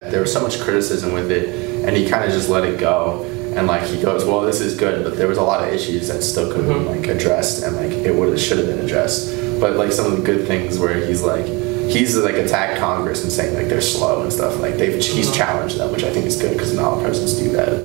There was so much criticism with it, and he kind of just let it go. And like he goes, well, this is good, but there was a lot of issues that still could have been mm-hmm. like addressed, and like it would have should have been addressed. But like some of the good things where he's like, he's like attacked Congress and saying like they're slow and stuff. Like they've he's mm-hmm. challenged them, which I think is good because not all presidents do that.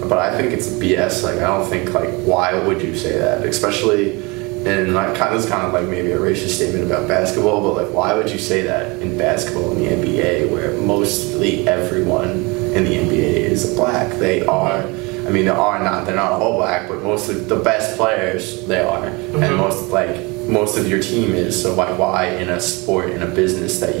But I think it's BS. Like I don't think like why would you say that, especially and like kind of, this kind of like maybe a racist statement about basketball, but like why would you say that in basketball in the NBA where mostly everyone in the NBA is black? They are. I mean, they are not. They're not all black, but most of the best players they are, mm-hmm. and most like most of your team is. So why why in a sport in a business that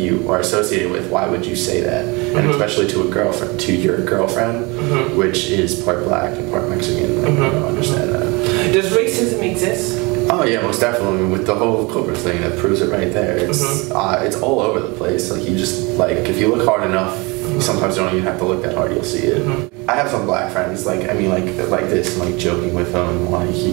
you are associated with, why would you say that? Mm-hmm. And especially to a girlfriend, to your girlfriend, mm-hmm. which is part black and part Mexican. Like, I don't understand that. Does racism exist? Oh yeah, most definitely. With the whole Cobra thing, that proves it right there. It's mm-hmm. uh, it's all over the place. Like you just like if you look hard enough, mm-hmm. sometimes you don't even have to look that hard. You'll see it. Mm-hmm. I have some black friends. Like I mean, like like this. I'm like joking with him. Like he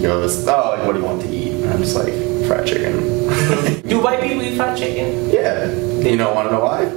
goes, "Oh, like what do you want to eat?" And I'm just like fried chicken. Mm-hmm. do white people eat fried chicken? Yeah. You know, want to know why?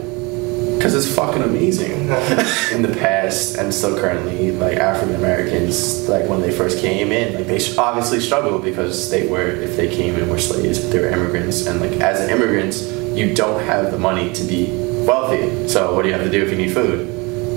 Because it's fucking amazing. in the past and still currently, like African Americans, like when they first came in, like they obviously struggled because they were, if they came in, were slaves, they were immigrants, and like as immigrants, you don't have the money to be wealthy. So what do you have to do if you need food?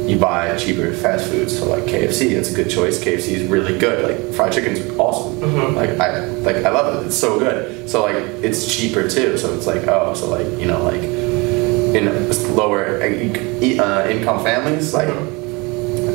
You buy cheaper fast food. So like KFC, that's a good choice. KFC is really good. Like fried chicken's awesome. Mm-hmm. Like I like I love it. It's so good. So like it's cheaper too. So it's like oh, so like you know like in lower uh, income families, like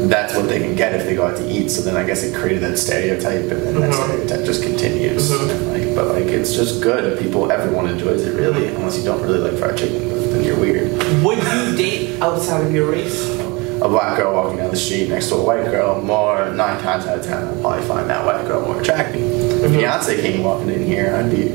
that's what they can get if they go out to eat. So then I guess it created that stereotype, and then mm-hmm. that stereotype just continues. Mm-hmm. Like, but like it's just good. People, everyone enjoys it really, unless you don't really like fried chicken. Then you're weird. Would you date outside of your race? A black girl walking down the street next to a white girl, more nine times out of ten, I'll probably find that white girl more attractive. If mm-hmm. Beyonce came walking in here, I'd be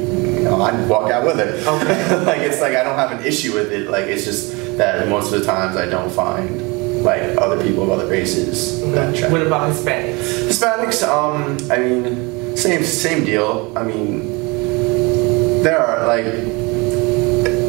I'd walk out with it. Okay. like it's like I don't have an issue with it. Like it's just that most of the times I don't find like other people of other races mm-hmm. that. What about Hispanics? Hispanics, um, I mean, same same deal. I mean, there are like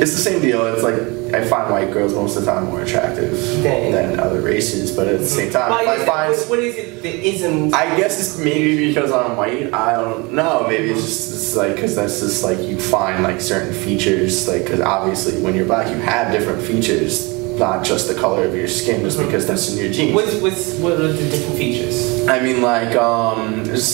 it's the same deal. It's like I find white girls most of the time more attractive Dang. than other races, but at the same time, Why I find what is it the isms? I guess it's maybe because I'm white. I don't know. Maybe it's just it's like because that's just like you find like certain features, like because obviously when you're black, you have different features, not just the color of your skin, just mm-hmm. because that's in your genes. What's, what's what are the different features? I mean, like um, just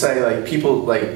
say like people like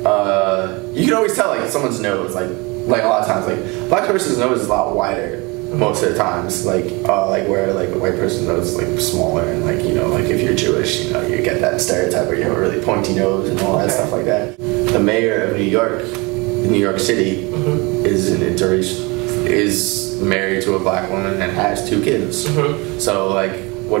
uh, you can always tell like someone's nose like like a lot of times, like black person's nose is a lot wider most of the times. Like uh, like where like a white person's nose is like smaller and like you know like if you're Jewish, you know you get that stereotype where you have a really pointy nose and all that stuff like that. The mayor of New York, New York City, mm-hmm. is an interracial is married to a black woman and has two kids. Mm-hmm. So like what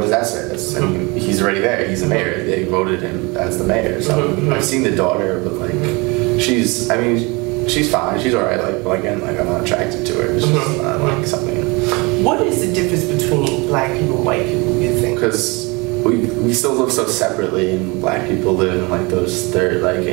does that say? That's, I mean, mm-hmm. he's already there. He's a mayor. They voted him as the mayor. So mm-hmm. I've seen the daughter, but like, she's. I mean, she's fine. She's alright. Like, but again, like I'm not attracted to her. It's just mm-hmm. not like something. What is the difference between black people and white people? You think? Because we we still live so separately, and black people live in like those third like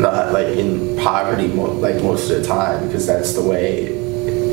not like in poverty mo- like most of the time because that's the way.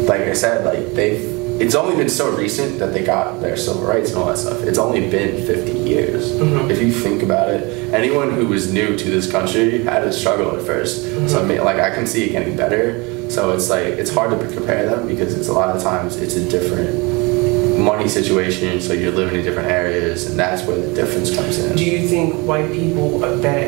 Like I said, like they've it's only been so recent that they got their civil rights and all that stuff. It's only been 50 years. Mm-hmm. If you think about it, anyone who was new to this country had to struggle at 1st mm-hmm. So I mean, like I can see it getting better. So it's like it's hard to compare them because it's a lot of times it's a different money situation. So you're living in different areas, and that's where the difference comes in. Do you think white people are better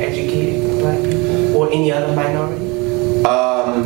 educated than black people or any other minority? Um,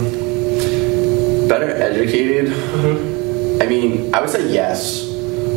better educated. Mm-hmm I mean, I would say yes,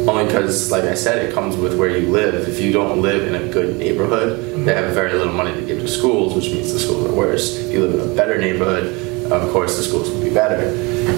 only because, like I said, it comes with where you live. If you don't live in a good neighborhood, mm-hmm. they have very little money to give to schools, which means the schools are worse. If you live in a better neighborhood, of course, the schools will be better.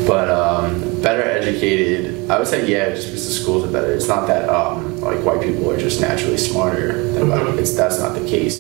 But um, better educated, I would say yeah, just because the schools are better. It's not that um, like white people are just naturally smarter than mm-hmm. It's that's not the case.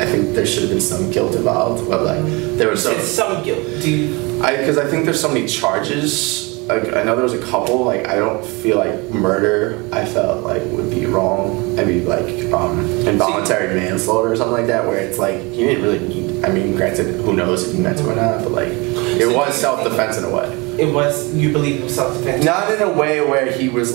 I think there should have been some guilt involved, but like there was some some guilt. Do you? I because I think there's so many charges. Like I know there was a couple. Like I don't feel like murder. I felt like would be wrong. I mean like um, involuntary manslaughter or something like that, where it's like you didn't really need. I mean, granted, who knows if you meant to or not, but like it was self defense in a way. It was you believe was self-defense. Not in a way where he was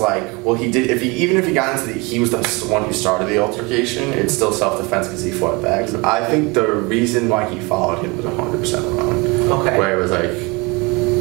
like, well, he did. If he even if he got into the, he was the one who started the altercation. It's still self-defense because he fought back. I think the reason why he followed him was 100 percent wrong. Okay. Where it was like,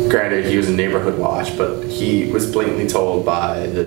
granted, he was a neighborhood watch, but he was blatantly told by the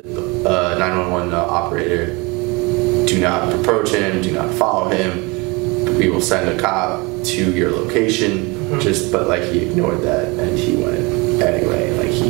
uh, 911 operator, do not approach him, do not follow him. We will send a cop to your location. Just, but like he ignored that and he went anyway. Like he,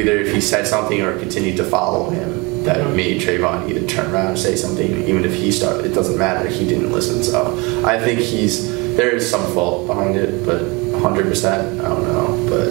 either if he said something or continued to follow him, that Mhm. made Trayvon either turn around and say something. Even if he started, it doesn't matter. He didn't listen. So I think he's there is some fault behind it, but 100 percent, I don't know. But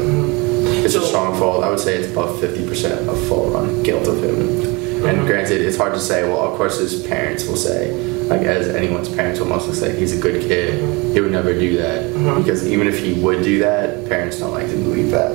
it's a strong fault. I would say it's about 50 percent of fault on guilt of him. And Mhm. granted, it's hard to say. Well, of course, his parents will say, like as anyone's parents will mostly say, he's a good kid. He would never do that Mhm. because even if he would do that, parents don't like to believe that.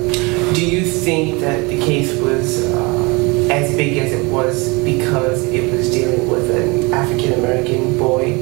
Do you think that the case was uh, as big as it was because it was dealing with an African American boy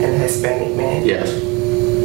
and a Hispanic man? Yes.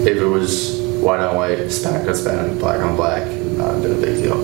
If it was white on white, Hispanic on Hispanic, black on black, it would not have been a big deal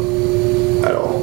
at all.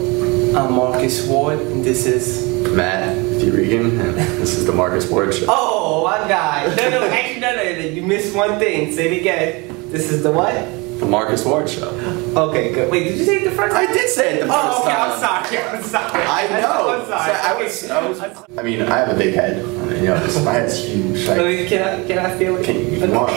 I'm Marcus Ward, and this is. Matthew Regan, and this is the Marcus Ward Show. Oh, my God! No, no, actually, no, no, no. You missed one thing. Say it again. This is the what? The Marcus Ward Show. Okay, good. Wait, did you say it the first I did say it the first Oh, okay. time. I'm sorry. I'm sorry. I know. I'm sorry. So I was, I was. I mean, I have a big head. You know, this, my head's huge. Like, me- Can I, can I feel it? can you, if you want?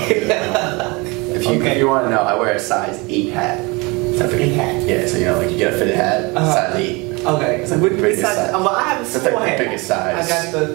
If you, Okay. if you want to know, I wear a size eight hat. A big hat. Yeah, so you know, like you get a fitted hat, Uh-huh. size eight. Okay. Like Which- the which biggest size? size. Oh, well, I have a It's like the biggest size. I got the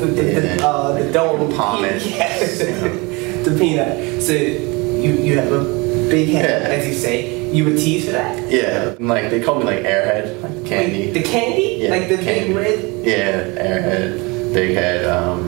the the, the, Yeah. uh, the dome. Yes. Yeah. the peanut. So you you have a big head, Yeah. as you say. You would tease for that? Yeah, like they call me like Airhead, like candy. Like, the candy? Yeah, like the candy. big red? Yeah, Airhead, Big Head. Um,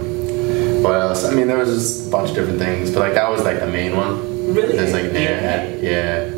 what else? I mean, there was just a bunch of different things, but like that was like the main one. Really? There's like an Airhead. Yeah.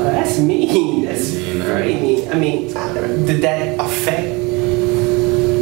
Oh, that's mean. Did that affect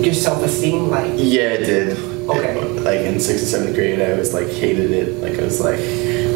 your self-esteem? Like, Yeah, it did. Okay. It- like in sixth and seventh grade, I was like hated it. Like I was like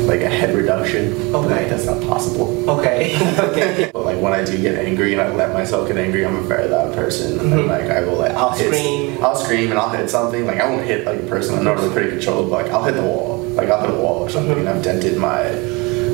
like a head reduction. Okay. Like that's not possible. okay, okay. But like when I do get angry and I let myself get angry, I'm a very loud person. Mhm. And like I will like I'll hit Scream. I'll scream and I'll hit something. Like I won't hit like a person I'm normally pretty controlled, but like I'll hit the wall. Like I'll hit a wall or something. Mhm. And I've dented my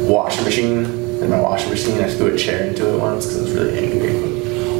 washing machine. In my washing machine, I threw a chair into it once because I was really angry.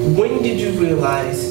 When did you realize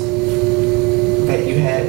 that you had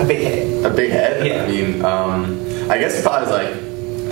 a big head? A big head. Yeah. I mean, um, I guess if I was like,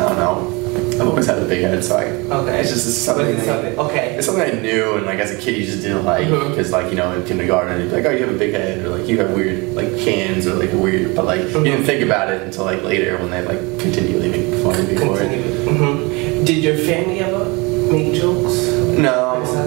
I don't know. I've always had a big head, so I. Okay. It's just something. Was it something? Okay. It's something I knew, and like as a kid, you just didn't like because, like you know, in kindergarten, you'd be like, "Oh, you have a big head," or like you have weird like cans, or like weird, but like Mhm. you didn't think about it until like later when they like continually make fun of you for it. Continue. hmm Did your family ever make jokes?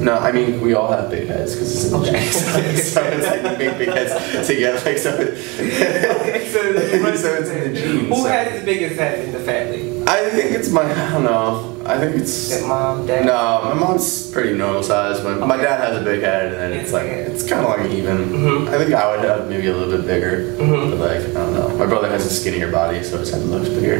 No, I mean, we all have big heads because it's in the Okay. genes. so it's like make big heads together. Like so. Okay, so, so it's in the genes. Who so. has the biggest head in the family? I think it's my. I don't know. I think it's. it mom, dad? No, my mom's pretty normal size, but my dad has a big head, and then it's like it's kind of like even. Mhm. I think I would have maybe a little bit bigger, Mhm. but like I don't know. My brother has a skinnier body, so his head looks bigger.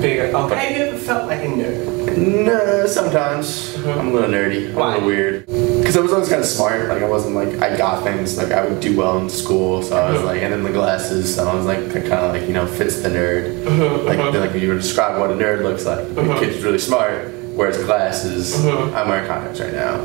Bigger. Okay. Have you ever felt like a nerd? No, sometimes Mhm. I'm a little nerdy. I'm Why? a little weird. Because I was always kind of smart. Like I wasn't like I got things. Like I would do well in school, so I was Mhm. like, and then the glasses. So I was like kind of like you know fits the nerd. Mhm, Like mhm. like you were describe what a nerd looks like. The kid's really smart, wears glasses. Mhm. I'm wearing contacts right now.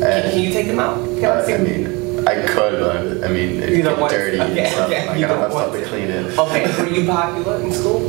Can And you take them out? Can uh, I see I mean, I could, but I mean, it You get don't want- dirty okay, and stuff. okay, you I have stuff to clean it. Okay. Were you popular in school?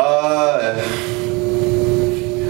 Uh,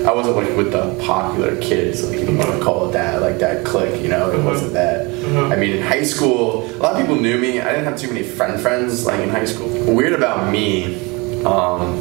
I wasn't like with the popular kids, like you want to call it that, like that clique, you know. It Mhm. wasn't that. Mhm. I mean, in high school, a lot of people knew me. I didn't have too many friend friends like in high school. Weird about me, um,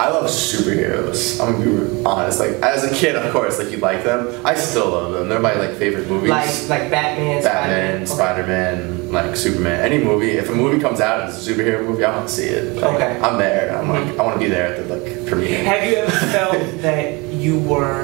I love superheroes. I'm gonna be honest. Like as a kid, of course, like you like them. I still love them. They're my like favorite movies. Like like Batman, Batman, Spider-Man? Spider Man, like Superman, any movie. If a movie comes out and it's a superhero movie, I want to see it. Like, Okay. I'm there. I'm like, Mhm. I want to be there at the like premiere. Have you ever felt that you were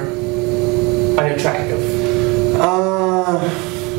unattractive? Uh,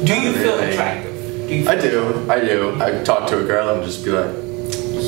Do you feel attractive? Do you feel I do. I do. I talk to a girl and just be like,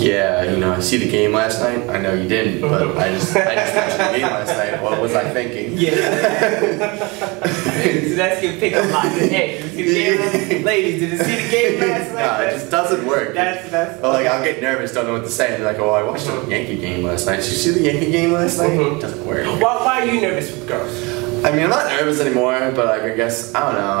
yeah, you know, I see the game last night. I know you didn't, but I just, I just watched the game last night. What was I thinking? Yeah. ladies, that's your pickup line. Hey, did you see the game? ladies, did you see the game last night? Nah, it just doesn't work. That's that's. Well, like I'll get nervous, don't know what to say, and like, "Oh, I watched the Yankee game last night. Did you see the Yankee game last night?" It doesn't work. Why, why are you nervous with girls? I mean, I'm not nervous anymore, but like I guess I don't know.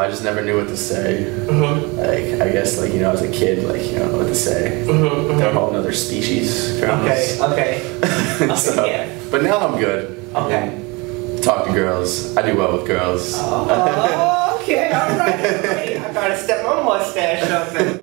I just never knew what to say. Mm-hmm. Like I guess like you know, as a kid, like you don't know what to say. Mm-hmm. They're a whole other species. Okay. Okay. Okay, so, yeah. But now I'm good. Okay. Um, talk to girls. I do well with girls. Oh, okay, all right. I gotta step my mustache up. Then.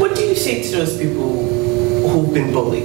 What do you say to those people who've been bullied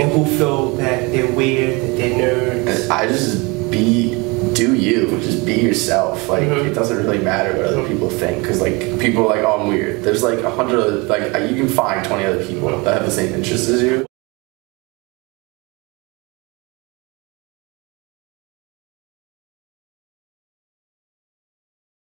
and who feel that they're weird, that they're nerds? I just be do you just be yourself. Like Mhm. it doesn't really matter what other people think because like people are like oh i'm weird. There's like a hundred like you can find 20 other people that have the same interests as you